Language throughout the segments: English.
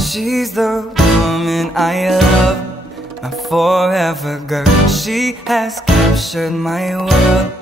She's the woman I love, my forever girl. She has captured my world.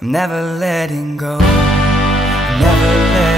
I'm never letting go, I'm never letting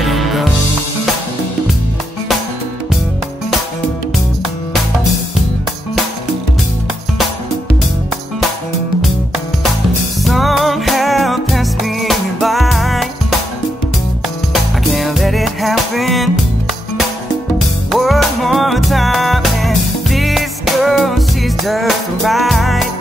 just right.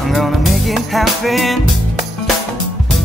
I'm gonna make it happen.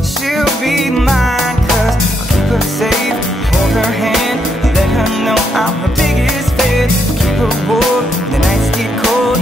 She'll be mine, cause I'll keep her safe, hold her hand, let her know I'm her biggest fan. Keep her warm the nights get cold.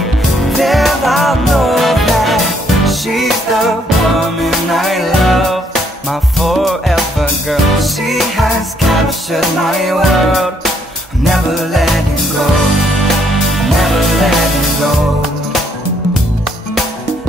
Tell I'll know that she's the woman I love, my forever girl. She has captured my world. I'm never letting go,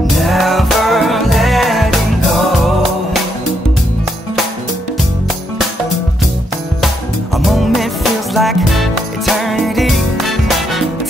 never letting go. A moment feels like eternity.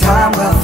Time will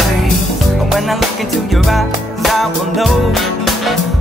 when I look into your eyes, I will know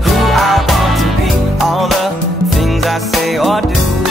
who I want to be. All the things I say or do.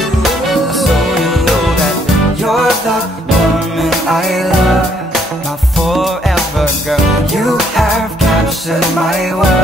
Have my world.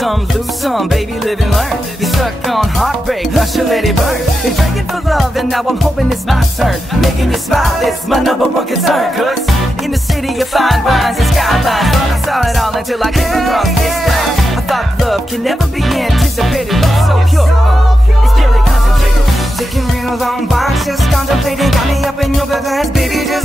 Some, lose some, baby, live and learn. You're stuck on heartbreak, Usher let it burn. Been praying for love, and now I'm hoping it's my turn. Making you smile is my number one concern. Cause in the city you find wines and skylines. But I saw it all until I came across this line. I thought love can never be anticipated. Love so pure, it's purely concentrated. Taking real long walks, just contemplating. Got me up in yoga class, baby, just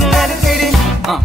meditating. Uh,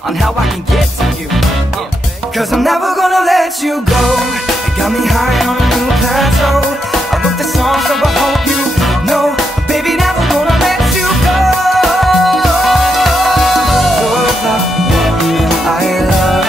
on how I can get to you. Uh, Cause I'm never I hope you never gonna let you go. The woman I love,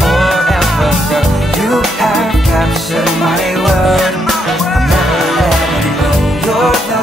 forever girl. You have captured my world. I'm never go. You're the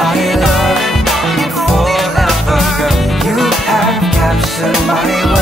I love, forever girl. You have captured my